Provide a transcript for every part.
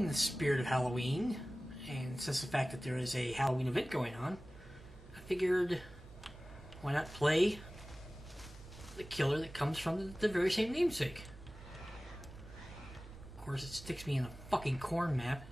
in the spirit of Halloween, and since the fact that there is a Halloween event going on, I figured why not play the killer that comes from the, very same namesake. Of course, it sticks me in a fucking corn map.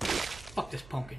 Fuck this pumpkin.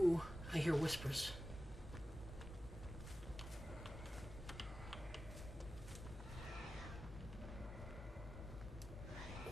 Ooh, I hear whispers.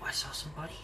Oh, I saw somebody.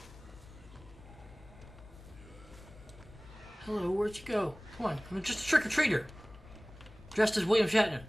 Hello, where'd you go? Come on, I'm just a trick-or-treater. Dressed as William Shatner.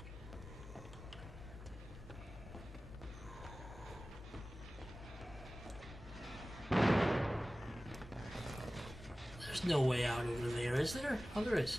There's no way out over there, is there? Oh, there is.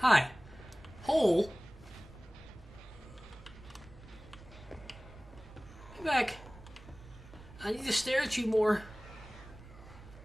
Hi. Hole? Get back. I need to stare at you more.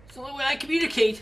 It's the only way I communicate.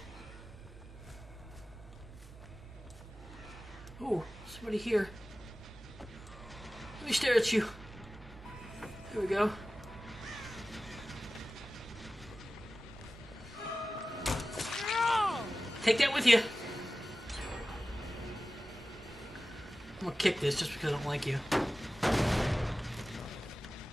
Oh, somebody here. Let me stare at you. Here we go. Take that with you. I'm gonna kick this just because I don't like you.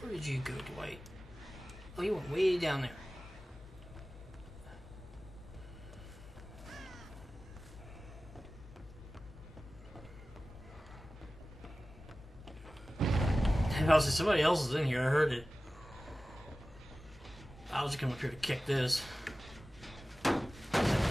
Where did you go, Dwight? Oh, you went way down there. If I was if somebody else is in here, I heard it. I was gonna up here to kick this. I'm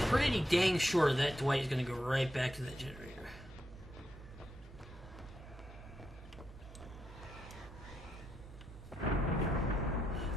pretty dang sure that Dwight is gonna go right back to that generator.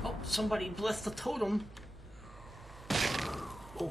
Oh, somebody blessed the totem. Oh.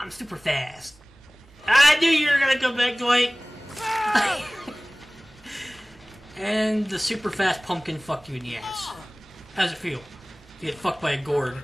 I'm super fast. I knew you were gonna come back, Dwight. Ah! and the super fast pumpkin fucked you in the ass. How's it feel? To get fucked by a gourd.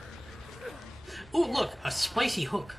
Ooh, look, a spicy hook.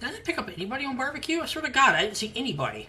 Did I pick up anybody on barbecue? I swear to God, I didn't see anybody.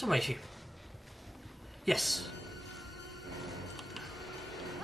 Somebody's here. Yes.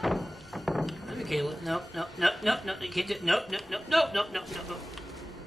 Okay, no, no, no, no, no, you can't do no, no, no, no, no, no, no, no.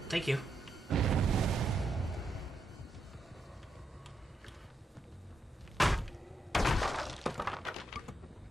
Thank you.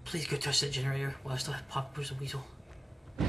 Please go touch that generator while I still have Pop Bruce and Weasel. Come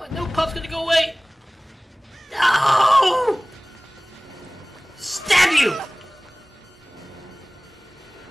on, no, Pop's gonna go away!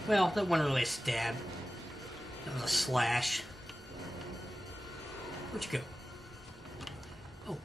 Well, that wasn't really a stab. That was a slash. Where'd you go? Oh.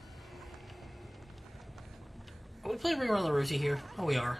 Are we playing Ring Around the Rosie here? Oh, we are.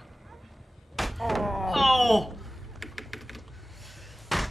Oh!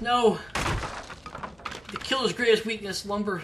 No! The killer's greatest weakness, lumber.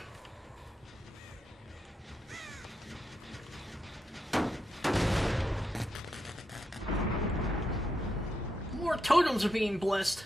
More totems are being blessed.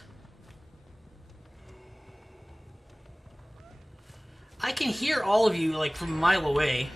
I can hear all of you like from a mile away.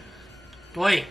Wait,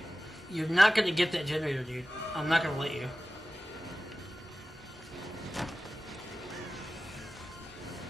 you're not gonna get that generator, dude. I'm not gonna let you.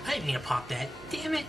I didn't mean to pop that. Damn it.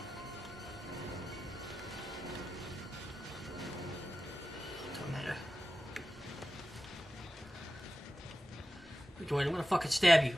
Don't I'm gonna fucking stab you.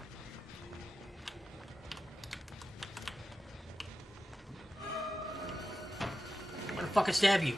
Gonna fucking stab you.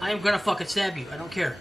I am gonna fucking stab you. I don't care.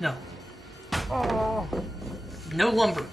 No. Oh. No lumber.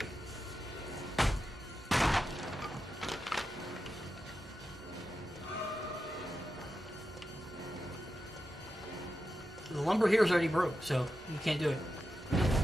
The lumber here is already broke, so you can't do it.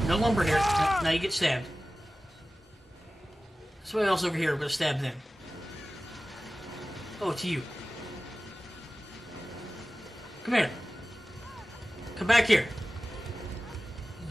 No lumber here. No- Now you get stabbed. Somebody else over here, gonna stab them. Oh, it's you. Come here. Come back here.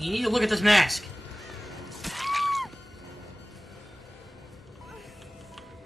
You need to look at this mask.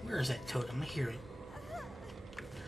Where is that totem? I hear it. I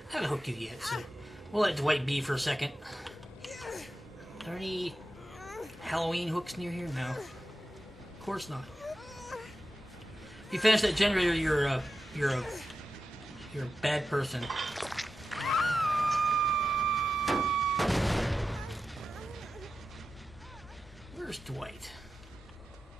haven't hooked you yet, so we'll let Dwight be for a second. Are there any Halloween hooks near here? No. Of course not. If you finish that generator, you're a, you're a, you're a bad person. Where's Dwight?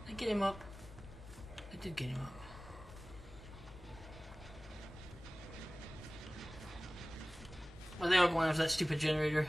Did I get him up? I did get him up. Are they all going after that stupid generator?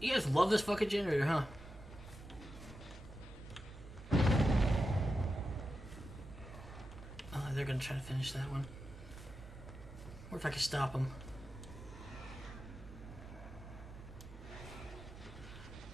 You guys love this fucking generator, huh? Oh, they're gonna try to finish that one. Or if I can stop them.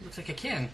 Looks like I can.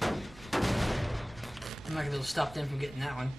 I'm not gonna be able to stop them from getting that one.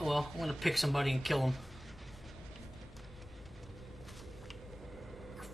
Oh well, I'm gonna pick somebody and kill them.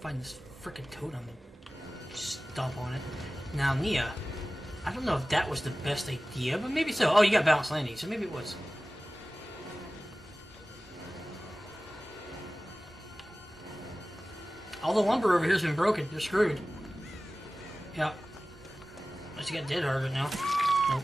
Find this freaking totem and stomp on it. Now, Nea, I don't know if that was the best idea, but maybe so. Oh, you got balanced landing, so maybe it was. All the lumber over here's been broken. You're screwed. Yeah. Unless you got dead right now. Nope.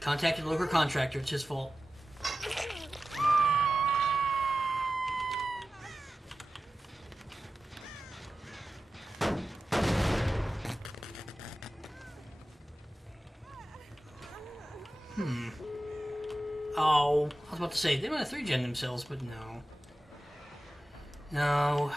Contacted local contractor. It's his fault. Hmm. Oh, I was about to say, they might have three gen themselves, but no. No.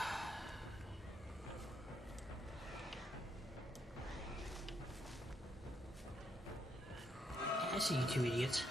I see you two idiots.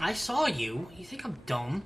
I saw you. You think I'm dumb?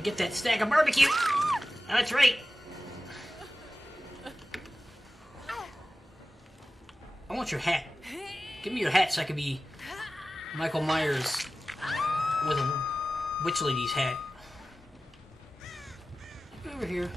Gonna get that stack of barbecue. That's right. I want your hat. Give me your hat so I can be Michael Myers with a witch lady's hat. Over here.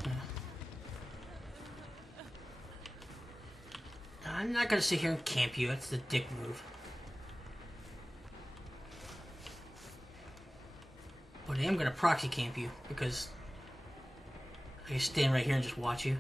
I'm not gonna sit here and camp you. That's the dick move. But I am gonna proxy camp you because I can stand right here and just watch you.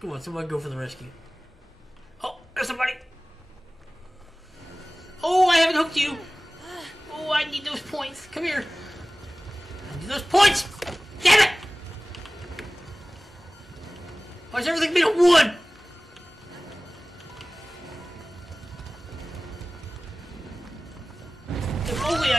Come on, somebody go for the rescue.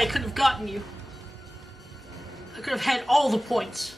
I could have gotten you. I could have had all the points.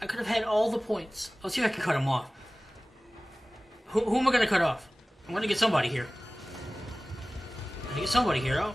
I could have had all the points. Let's see if I can cut him off. Who, who am I going to cut off? I'm going to get somebody here. I'm going to get somebody here. Oh.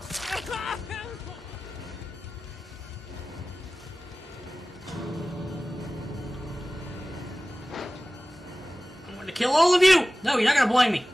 I'm going to kill all of you! No, you're not going to blame me.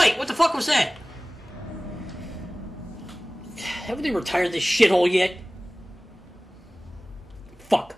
Dwight, what the fuck was that? Haven't they retired this shithole yet? Fuck.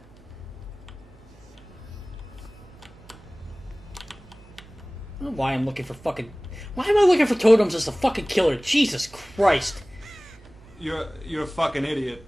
I don't know why I'm looking for fucking. Why am I looking for totems as the fucking killer? Jesus Christ. You're you're a fucking idiot.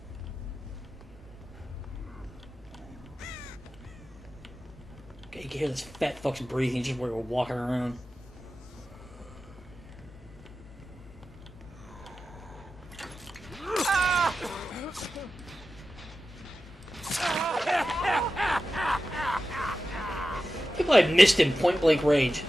Okay, you can hear this fat fuck's breathing just while we're walking around. People missed in point blank range.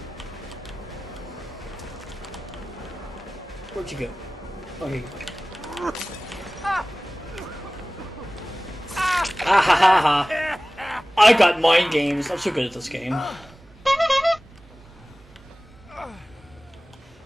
Where'd you go? Oh, here you go. Ah, ha, ha, ha. I got mind games. I'm so good at this game.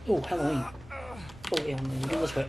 Oh, Halloween. Oh, yeah, I'm gonna do this way.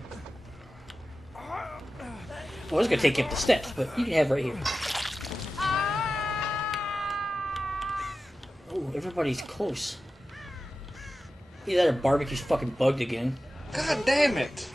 Well, I was gonna take you up the steps, but you can have right here. Everybody's close. Either that or barbecue's fucking bugged again. God damn it!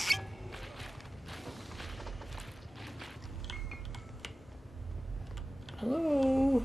Hello?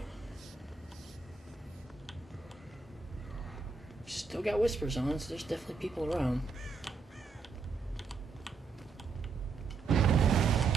Still got whispers on, so there's definitely people around.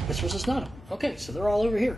Whispers is not. Okay, so they're all over here.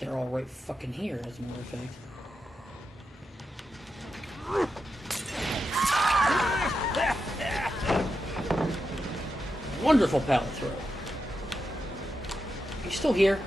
They're all right fucking here, as a matter of fact. Wonderful pallet throw. You still here?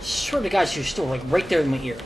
Swear to God, you're still like right there in my ear.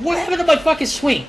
What happened to my fucking swing?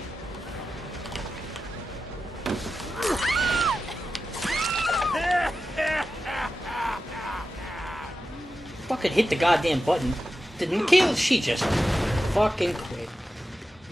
Fucking hit the goddamn button. Did Mikaela, she just fucking quit.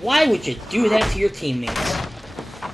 Why would you do that to your teammates?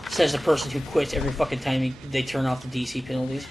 Says the person who quits every fucking time they turn off the DC penalties.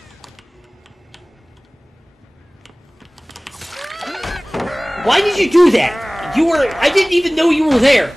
Why did you do that? You were. I didn't even know you were there.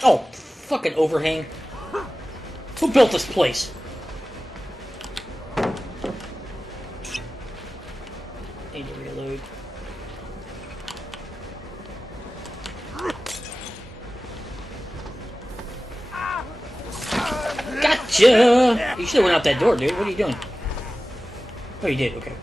Oh, fucking overhang. Who built this place? Need to reload. Gotcha! You should have went out that door, dude. What are you doing? Oh, you did. Okay.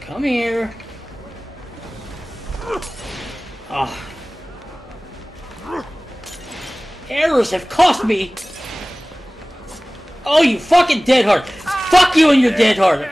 Come here. Ah. Errors have cost me. Oh, you fucking dead hard. Fuck you and your dead hard.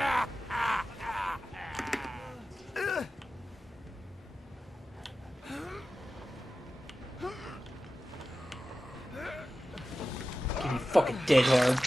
Give me fucking dead hard.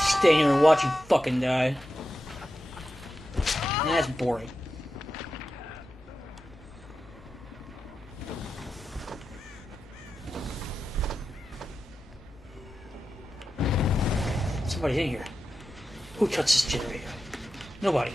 Stay here and watch you fucking die. That's boring. Somebody's in here. Who touched this generator? Nobody.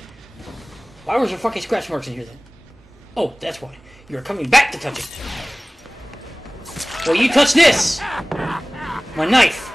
Why was there fucking scratch marks in here then? Oh, that's why. You're coming back to touch it. Well, you touch this! My knife!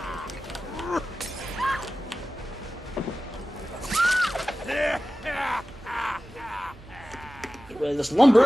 This lumber.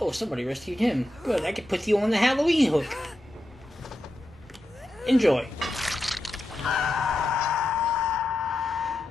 Oh, somebody rescued him. Good, I can put you on the Halloween hook. Enjoy.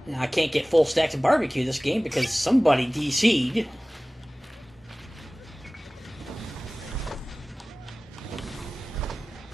Now, I can't get full stacks of barbecue this game because somebody DC'd.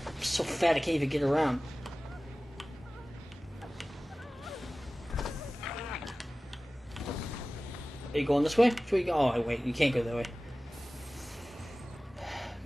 I'm so fat I can't even get around. Are you going this way? Way you go? Oh, wait, you can't go that way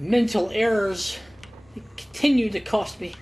mental errors continue to cost me.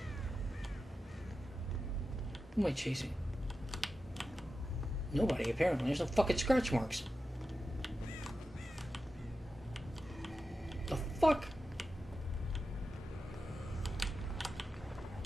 Who am I chasing? Nobody, apparently. There's no fucking scratch marks. The fuck?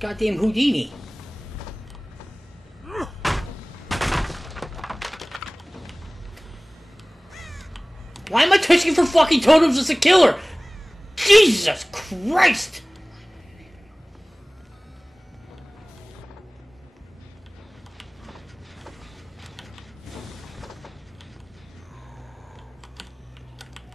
Goddamn Houdini. Why am I touching for fucking totems as a killer? Jesus Christ!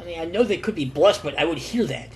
I mean, I know they could be blessed, but I would hear that.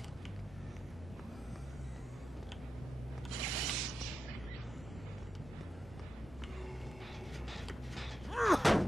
Ah!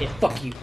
Yeah, fuck you.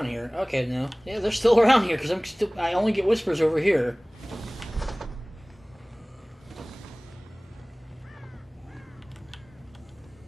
Around here. Okay, no. Yeah, they're still around here because I'm still. I only get whispers over here.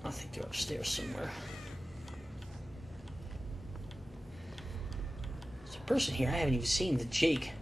I think they're upstairs somewhere. There's a person here I haven't even seen. The Jake.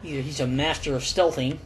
He's a master of stealthing,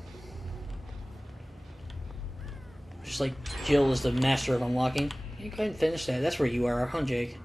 just like Jill is the master of unlocking. You go ahead and finish that. That's where you are, huh, Jake?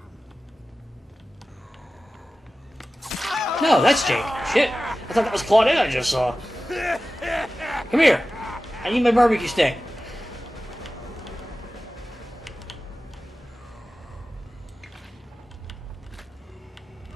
No, that's Jake. Shit. I thought that was Claudette I just saw. Come here. I need my barbecue stick.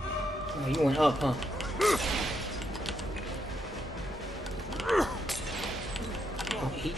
Oh, you went up, huh?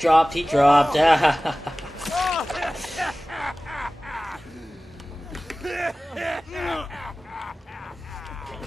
Dropped, he dropped.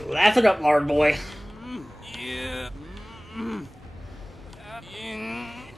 Laugh it up, lard boy. Yeah.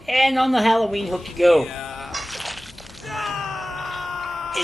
And on the Halloween hook you go.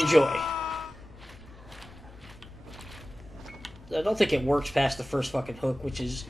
Enjoy. I don't think it works past the first fucking hook, which is,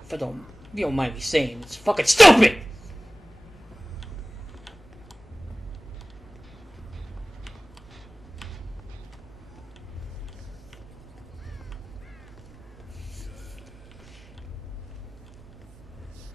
if I don't, you don't mind me saying, it's fucking stupid.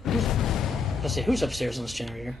I say, who's upstairs on this generator?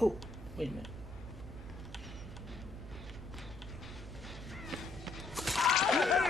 Oh, wait a minute.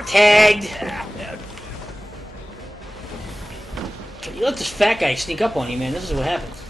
Tagged. You let this fat guy sneak up on you, man. This is what happens.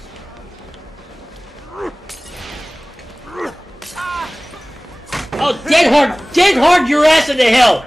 Oh, dead hard, dead hard your ass into hell.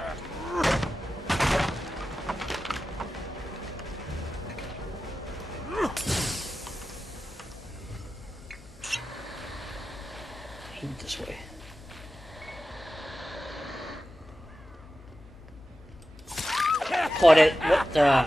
What uh,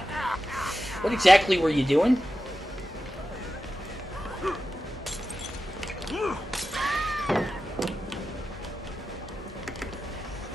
what exactly were you doing?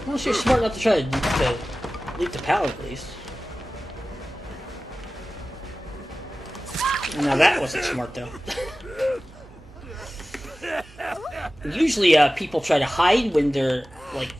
Well, you're smart enough to try to, to leap the pallet, at least. Now that wasn't smart, though. Usually, uh, people try to hide when they're like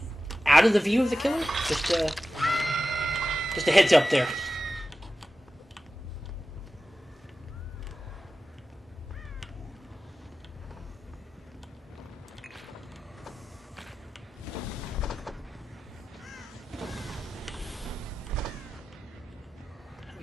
out of the view of the killer. Just, uh, just a heads up there.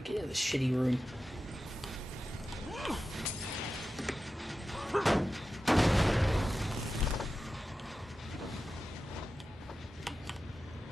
Get out of this shitty room.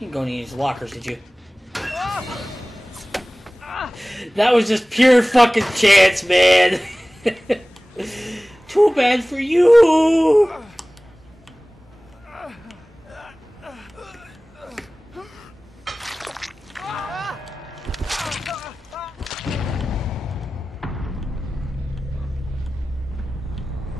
You didn't go in any of these lockers, did you? That was just pure fucking chance, man. Too bad for you.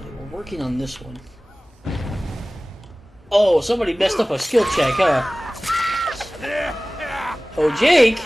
We're working on this one. Oh, somebody messed up a skill check, huh? Oh, Jake!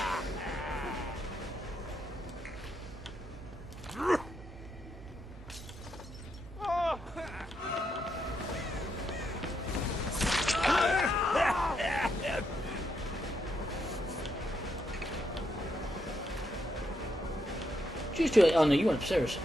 Choose to. Oh no, you went upstairs.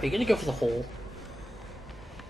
Are you gonna go for the hole?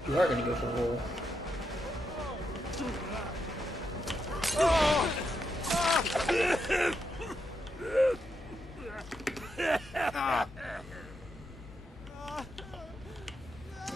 You are gonna go for the hole.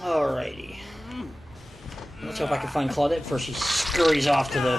Alrighty. Let's hope I can find Claudette before she scurries off to the.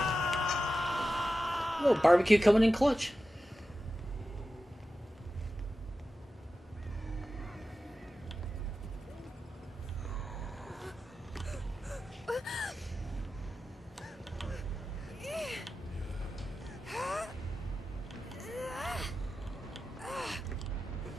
Oh, barbecue coming in clutch.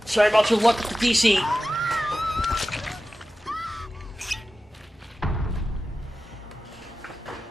Sorry about your luck with the DC.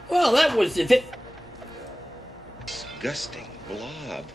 Well, that was it. Disgusting blob.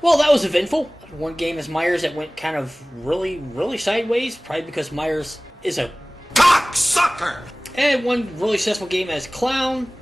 Well, that was eventful. One game as Myers that went kind of really, really sideways, probably because Myers is a Cocksucker! and one really successful game as Clown,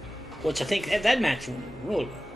which I think that, that match went really well.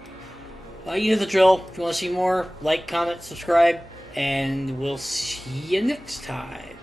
Uh, you know the drill. If you want to see more, like, comment, subscribe, and we'll see you next time.